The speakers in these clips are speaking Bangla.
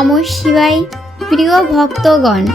নম শিবাই প্রিয় ভক্তগণ।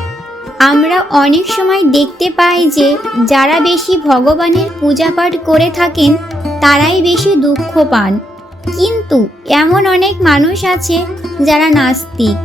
আমরা অনেক সময় দেখতে পাই যে, যারা বেশি ভগবানের পূজাপাঠ করে থাকেন, তারাই বেশি দুঃখ পান। কিন্তু এমন অনেক মানুষ আছে যারা নাস্তিক,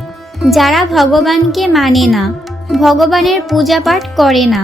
যারা ভগবানকে মানে না, ভগবানের পূজাপাঠ করে না।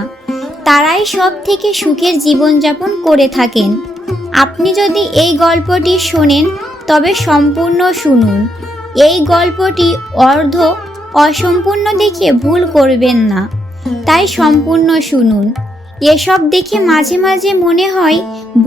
তারাই সব থেকে সুখের জীবনযাপন করে থাকেন। আপনি যদি এই গল্পটি শোনেন, তবে সম্পূর্ণ শুনুন। এই গল্পটি অর্ধ অসম্পূর্ণ দেখে ভুল করবেন না। তাই সম্পূর্ণ শুনুন। এসব দেখে মাঝে মাঝে মনে হয়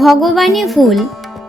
ভগবানই ভুল,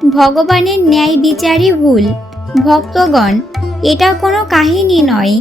ভগবানের ন্যায় বিচারই ভুল। ভক্তগণ, এটা কোনো কাহিনী নয়,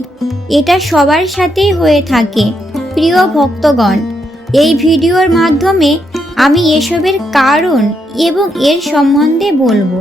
এটা সবার সাথেই হয়ে থাকে। প্রিয় ভক্তগণ, এই ভিডিওর মাধ্যমে আমি এসবের কারণ এবং এর সম্বন্ধে বলব।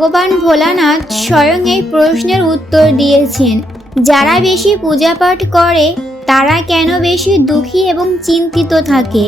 ভগবান ভোলানাথ স্বয়ং এই প্রশ্নের উত্তর দিয়েছেন, যারা বেশি পূজাপাঠ করে, তারা কেন বেশি দুঃখী এবং চিন্তিত থাকে?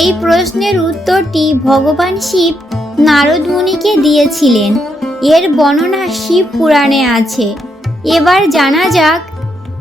এই প্রশ্নের উত্তরটি ভগবান শিব নারদ মুনিকে দিয়েছিলেন। এর বর্ণনা শিব পুরাণে আছে। এবার জানা যাক,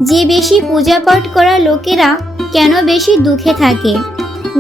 যে বেশি পূজাপাঠ করা লোকেরা কেন বেশি দুঃখে থাকে।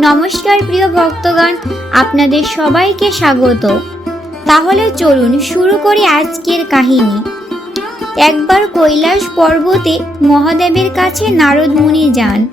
নমস্কার প্রিয় ভক্তগণ, আপনাদের সবাইকে স্বাগত। তাহলে চলুন শুরু করি আজকের কাহিনী। একবার কৈলাস পর্বতে মহাদেবের কাছে নারদ মুনি যান।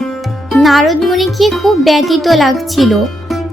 নারদ মুনিকে খুব ব্যথিত লাগছিল।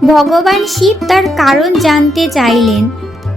ভগবান শিব তার কারণ জানতে চাইলেন।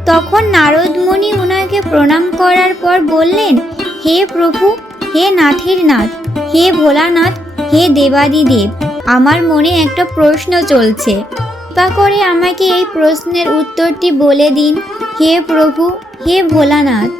তখন নারদ মুনি ওনাকে প্রণাম করার পর বললেন, হে প্রভু, হে নাথের নাথ, হে ভোলানাথ, হে দেবাদিদেব, আমার মনে একটা প্রশ্ন চলছে। কৃপা করে আমাকে এই প্রশ্নের উত্তরটি বলে দিন, হে প্রভু, হে ভোলানাথ।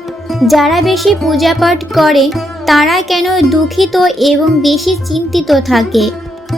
যারা বেশি পূজাপাঠ করে, তারা কেন দুঃখিত এবং বেশি চিন্তিত থাকে?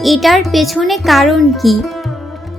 এটার পেছনে কারণ কি?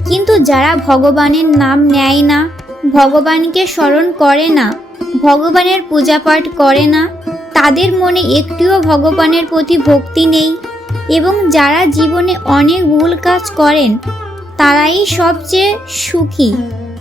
কিন্তু যারা ভগবানের নাম নেয় না, ভগবানকে স্মরণ করে না, ভগবানের পূজাপাঠ করে না, তাদের মনে একটিও ভগবানের প্রতি ভক্তি নেই। এবং যারা জীবনে অনেক ভুল কাজ করেন তারাই সবচেয়ে সুখী,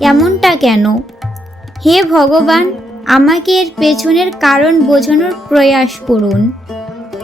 এমনটা কেন? হে ভগবান, আমাকে এর পেছনের কারণ বোঝানোর প্রয়াস করুন।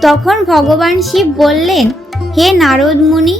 তখন ভগবান শিব বললেন, হে নারদ মুনি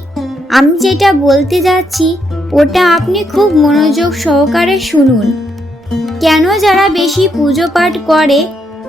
আমি যেটা বলতে যাচ্ছি, ওটা আপনি খুব মনোযোগ সহকারে শুনুন। কেন যারা বেশি পুজো পাঠ করে,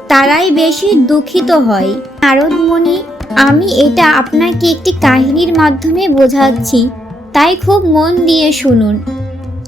তারাই বেশি দুঃখিত হয়। নারদ মুনি আমি এটা আপনাকে একটি কাহিনীর মাধ্যমে বোঝাচ্ছি। তাই খুব মন দিয়ে শুনুন।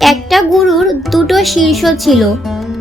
একটা গুরুর দুটো শীর্ষ ছিল।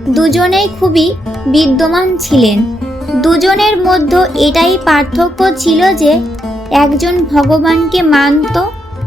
দুজনেই খুবই বিদ্যমান ছিলেন। দুজনের মধ্যে এটাই পার্থক্য ছিল যে, একজন ভগবানকে মানত,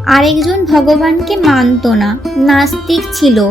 আরেকজন ভগবানকে মানত না, নাস্তিক ছিল।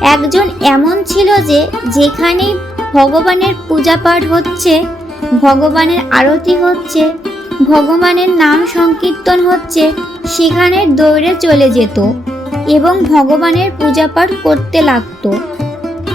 একজন এমন ছিল যে, যেখানেই ভগবানের পূজাপাঠ হচ্ছে, ভগবানের আরতি হচ্ছে, ভগবানের নাম সংকীর্তন হচ্ছে সেখানে দৌড়ে চলে যেত এবং ভগবানের পূজাপাঠ করতে লাগতো।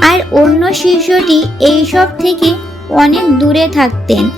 আর অন্য শিষ্যটি এইসব থেকে অনেক দূরে থাকতেন।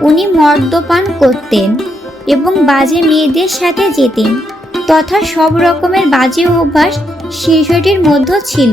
উনি মদ্যপান করতেন এবং বাজে মেয়েদের সাথে যেতেন তথা সব রকমের বাজে অভ্যাস শিষ্যটির মধ্যে ছিল।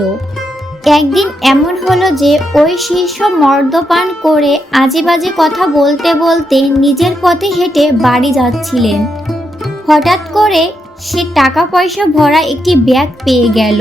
একদিন এমন হলো যে ওই শিষ্য মদ্যপান করে আজে বাজে কথা বলতে বলতে নিজের পথে হেঁটে বাড়ি যাচ্ছিলেন। হঠাৎ করে সে টাকা পয়সা ভরা একটি ব্যাগ পেয়ে গেল।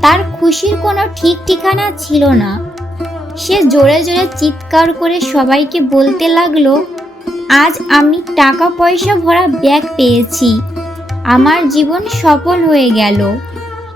তার খুশির কোনো ঠিক ঠিকানা ছিল না। সে জোরে জোরে চিৎকার করে সবাইকে বলতে লাগল, আজ আমি টাকা পয়সা ভরা ব্যাগ পেয়েছি। আমার জীবন সফল হয়ে গেল।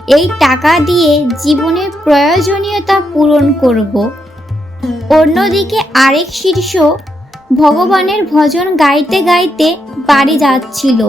এই টাকা দিয়ে জীবনের প্রয়োজনীয়তা পূরণ করব। অন্যদিকে আরেক শীর্ষ ভগবানের ভজন গাইতে গাইতে বাড়ি যাচ্ছিল।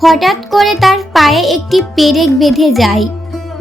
হঠাৎ করে তার পায়ে একটি পেরেক বেঁধে যায়।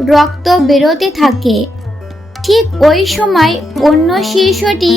রক্ত বেরোতে থাকে। ঠিক ওই সময় অন্য শীর্ষটি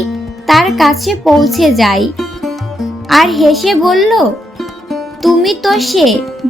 তার কাছে পৌঁছে যায়। আর হেসে বলল, তুমি তো সে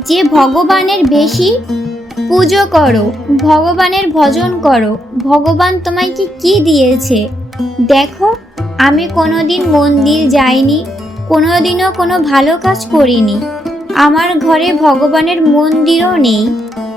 যে ভগবানের বেশি পুজো করো, ভগবানের ভজন করো, ভগবান তোমাকে কি দিয়েছে? দেখো, আমি কোনোদিন মন্দির যাইনি কোনোদিনও কোনো ভালো কাজ করিনি। আমার ঘরে ভগবানের মন্দিরও নেই।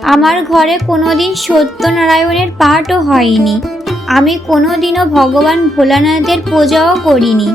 আমার ঘরে কোনোদিন সত্যনারায়ণের পাঠও হয়নি। আমি কোনোদিনও ভগবান ভোলানাথের পূজাও করিনি।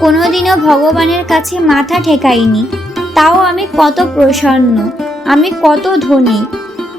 কোনোদিনও ভগবানের কাছে মাথা ঠেকাইনি। তাও আমি কত প্রসন্ন, আমি কত ধনী।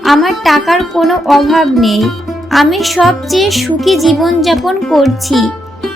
আমার টাকার কোনো অভাব নেই। আমি সবচেয়ে সুখী জীবনযাপন করছি।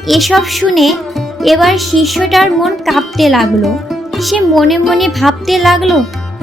এসব শুনে এবার শিষ্যটার মন কাঁপতে লাগল। সে মনে মনে ভাবতে লাগল,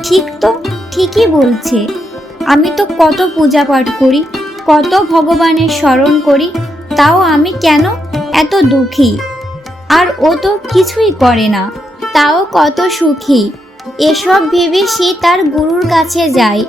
ঠিক তো, ঠিকই বলছে। আমি তো কত পূজা পাঠ করি, কত ভগবানের স্মরণ করি, তাও আমি কেন এত দুঃখী? আর ও তো কিছুই করে না, তাও কত সুখী। এসব ভেবে সে তার গুরুর কাছে যায়,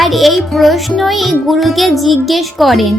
আর এই প্রশ্নই গুরুকে জিজ্ঞেস করেন।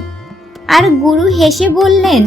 আর গুরু হেসে বললেন,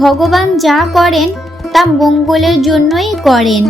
ভগবান যা করেন তা মঙ্গলের জন্যই করেন।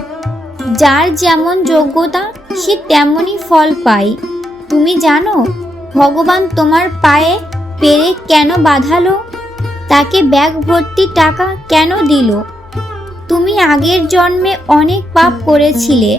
যার যেমন যোগ্যতা, সে তেমনই ফল পায়। তুমি জানো, ভগবান তোমার পায়ে পেরে কেন বাঁধালো? তাকে ব্যাগ ভর্তি টাকা কেন দিল? তুমি আগের জন্মে অনেক পাপ করেছিলে,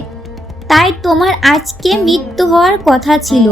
তাই তোমার আজকে মৃত্যু হওয়ার কথা ছিল।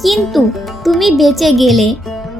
কিন্তু তুমি বেঁচে গেলে,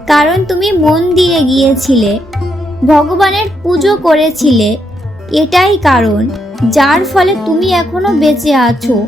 কারণ তুমি মন্দিরে গিয়েছিলে। ভগবানের পুজো করেছিলে এটাই কারণ, যার ফলে তুমি এখনও বেঁচে আছো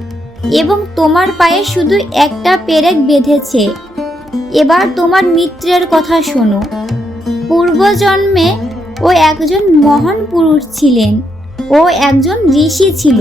এবং তোমার পায়ে শুধু একটা পেরেক বেঁধেছে। এবার তোমার মিত্রের কথা শোনো। পূর্বজন্মে ও একজন মহান পুরুষ ছিলেন। ও একজন ঋষি ছিল।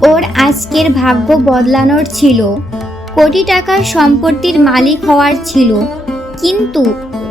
ওর আজকের ভাগ্য বদলানোর ছিল। কোটি টাকার সম্পত্তির মালিক হওয়ার ছিল। কিন্তু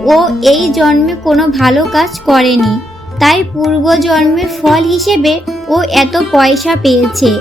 ও এই জন্মে কোনো ভালো কাজ করেনি। তাই পূর্বজন্মের ফল হিসেবে ও এত পয়সা পেয়েছে।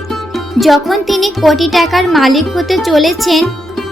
যখন তিনি কোটি টাকার মালিক হতে চলেছেন,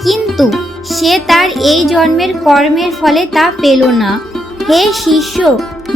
কিন্তু সে তার এই জন্মের কর্মের ফলে তা পেল না। হে শিষ্য,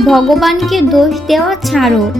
ভগবানকে দোষ দেওয়া ছাড়ো।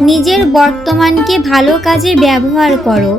নিজের বর্তমানকে ভালো কাজে ব্যবহার করো।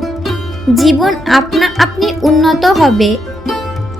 জীবন আপনা আপনি উন্নত হবে।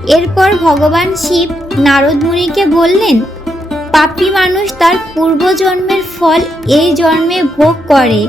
এরপর ভগবান শিব নারদ মুনিকে বললেন পাপী মানুষ তার পূর্বজন্মের ফল এই জন্মে ভোগ করে,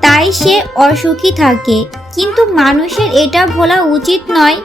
তাই সে অসুখী থাকে। কিন্তু মানুষের এটা বলা উচিত নয়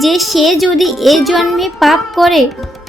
যে সে যদি এই জন্মে পাপ করে,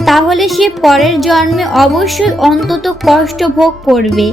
তাহলে সে পরের জন্মে অবশ্যই অন্তত কষ্ট ভোগ করবে।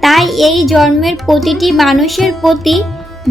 তাই এই জন্মের প্রতিটি মানুষের প্রতি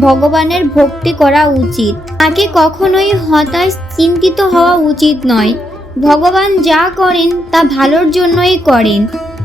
ভগবানের ভক্তি করা উচিত। তাকে কখনোই হতাশ, চিন্তিত হওয়া উচিত নয়। ভগবান যা করেন, তা ভালোর জন্যই করেন।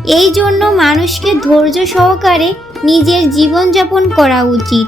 এই জন্য মানুষকে ধৈর্য সহকারে নিজের জীবনযাপন করা উচিত।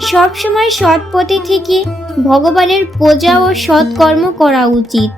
সবসময় সৎ পথে থেকে ভগবানের পূজা ও সৎকর্ম করা উচিত।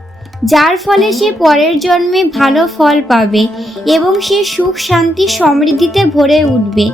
যার ফলে সে পরের জন্মে ভালো ফল পাবে এবং সে সুখ, শান্তি, সমৃদ্ধিতে ভরে উঠবে।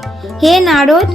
হে নারদ,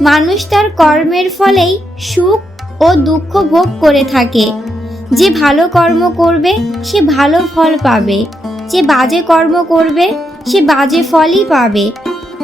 মানুষ তার কর্মের ফলেই সুখ ও দুঃখ ভোগ করে থাকে। যে ভালো কর্ম করবে, সে ভালো ফল পাবে। যে বাজে কর্ম করবে, সে বাজে ফলই পাবে।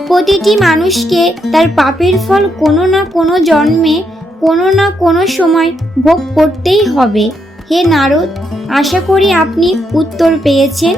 প্রতিটি মানুষকে তার পাপের ফল কোনো না কোনো জন্মে, কোনো না কোনো সময় ভোগ করতেই হবে। হে নারদ, আশা করি আপনি উত্তর পেয়েছেন।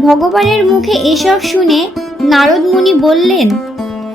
ভগবানের মুখে এসব শুনে নারদ মুনি বললেন,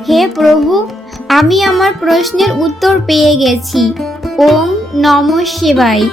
হে প্রভু, আমি আমার প্রশ্নের উত্তর পেয়ে গেছি। ওম নম শিবাই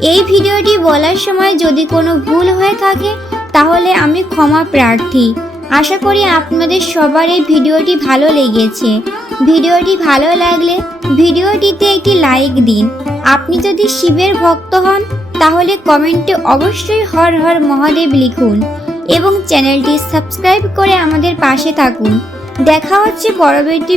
এই ভিডিওটি বলার সময় যদি কোনো ভুল হয়ে থাকে, তাহলে আমি ক্ষমা প্রার্থী। আশা করি আপনাদের সবার এই ভিডিওটি ভালো লেগেছে। ভিডিওটি ভালো লাগলে ভিডিওটিতে একটি লাইক দিন। আপনি যদি শিবের ভক্ত হন, তাহলে কমেন্টে অবশ্যই হর হর মহাদেব লিখুন এবং চ্যানেলটি সাবস্ক্রাইব করে আমাদের পাশে থাকুন। দেখা হচ্ছে পরবর্তী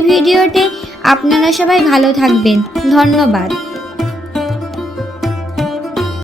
ভিডিওতে। আপনারা সবাই ভালো থাকবেন। ধন্যবাদ।